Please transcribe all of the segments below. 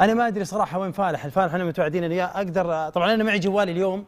أنا ما أدري صراحة وين فالح. الفالح إحنا متوعدين إياه. أقدر طبعا أنا معي جوالي اليوم.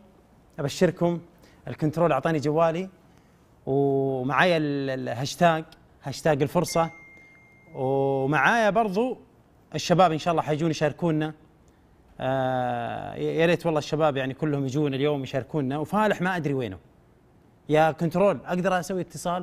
أبشركم. ال control أعطاني جوالي. ومعايا ال- ال hashtag hashtag. الفرصة. ومعايا برضو الشباب إن شاء الله حيجون يشاركونا. آه يا ريت والله الشباب يعني كلهم يجون اليوم يشاركونا. وفالح ما أدري وينه. يا control أقدر أسوي اتصال؟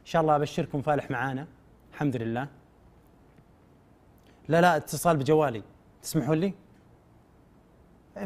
إن شاء الله أبشركم فالح معانا. الحمد لله. لا لا اتصال بجوالي. تسمحوا لي؟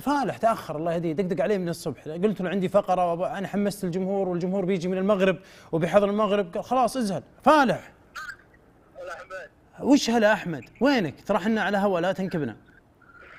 فالح تأخر. الله يهديه. دقدق عليه من الصبح. قلت له عندي فقرة أنا حمست الجمهور والجمهور بيجي من المغرب وبيحضر المغرب. قال خلاص ازهل فالح. هلا احمد وش هلا أحمد؟ وينك؟ ترى حنا على هوا لا تنكبنا.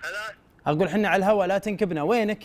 هلا أقول حنا على الهوا لا تنكبنا. وينك؟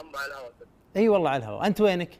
أم على الهواء إي والله على الهوا. أنت وينك؟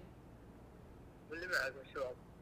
واللي معك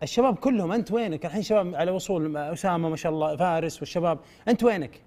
الشباب كلهم أنت وينك؟ الحين شباب على وصول أسامة ما شاء الله فارس والشباب أنت وينك؟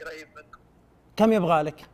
قريب منكم. كم يبغى لك؟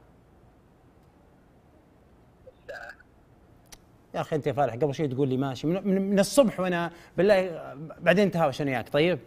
يا أخي أنت يا فالح قبل شوي تقول لي ماشي. من, من, من الصبح وأنا بالله بعدين تهاوش أنا وياك؟ طيب؟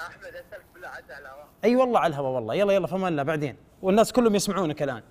أحمد أسألك بالله عدى على الهواء. أي والله على الهوا والله. يلا يلا فمان الله بعدين. والناس كلهم يسمعونك الآن.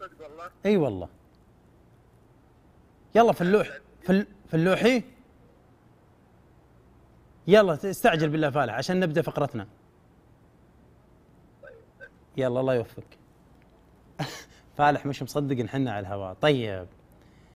صدق والله. أي والله. يلا في اللوح في في اللوحي يلا استعجل بالله فالح عشان نبدأ فقرتنا. يلا الله يوفقك. فالح مش مصدق إن حنا على الهواء. طيب.